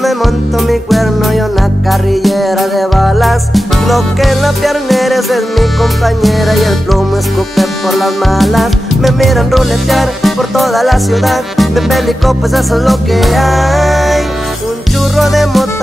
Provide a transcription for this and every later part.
me monto mi cuerno y una carrillera de balas. Lo que en la piernera es mi compañera y el plomo escupe por las malas. Me miran ruletear por toda la ciudad, me pelico pues eso es lo que hay.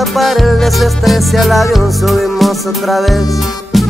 Para el desestrés y al avión subimos otra vez.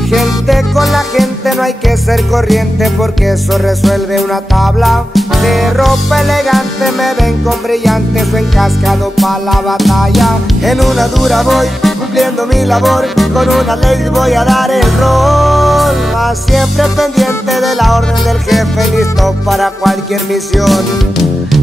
Gente con la gente no hay que ser corriente porque eso resuelve una tabla. De ropa elegante me ven con brillantes o encascado pa' la batalla. En una dura voy cumpliendo mi labor, con una ley voy a dar el rol. Más siempre pendiente de la orden del jefe, listo para cualquier misión.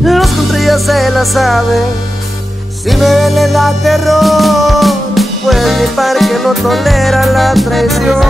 Los contrarios se la saben, Si me les da terror. pues mi parque no tolera la traición.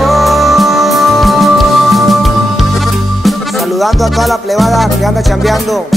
Saludando a toda la plebada que anda chambeando.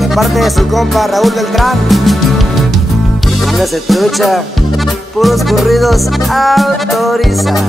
De parte de su compa Raúl Beltrán. Póngase trucha, puros corridos autorizados.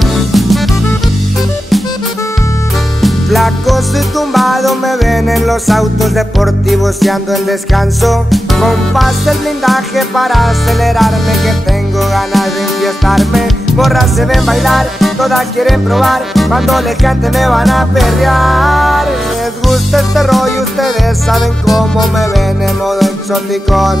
Flacos y tumbado me ven en los autos deportivos y ando en descanso. Con paz el blindaje para acelerarme que tengo ganas de enfiestarme. Morras se ven bailar, todas quieren probar. Cuando le cante me van a perrear. Les gusta este rollo, ustedes saben cómo me ven en modo exoticón.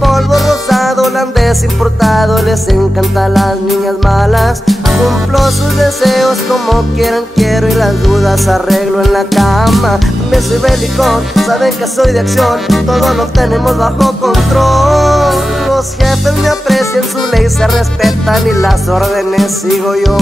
Polvo rosado, holandés importado, les encanta a las niñas malas. Cumplo sus deseos como quieran, quiero y las dudas arreglo en la cama. Me soy bélico, saben que soy de acción, todo lo tenemos bajo control. Los jefes me aprecian, su ley se respetan y las órdenes sigo yo.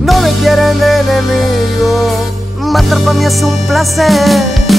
No me quieren enemigo. Matar para mí es un placer.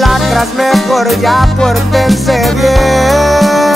Lacras mejor ya pórtense bien.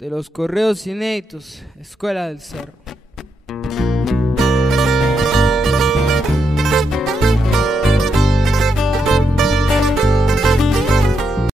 De los correos inéditos, Escuela del Cerro.